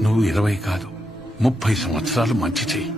నువ్వు ఇరవై కాదు ముప్పై సంవత్సరాలు మంచి చెయ్యి.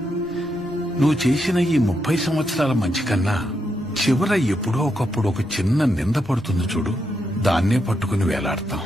నువ్వు చేసిన ఈ ముప్పై సంవత్సరాల మంచి కన్నా చివర ఎప్పుడో ఒకప్పుడు ఒక చిన్న నింద పడుతుంది చూడు. దాన్నే పట్టుకుని వేలాడతాం.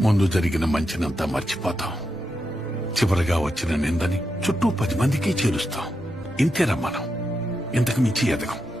ముందు జరిగిన మంచినంతా మర్చిపోతాం. చివరగా వచ్చిన నిందని చుట్టూ పది మందికి చేరుస్తాం. ఇంతేరా మనం. ఇంతకు మించి ఎదగం.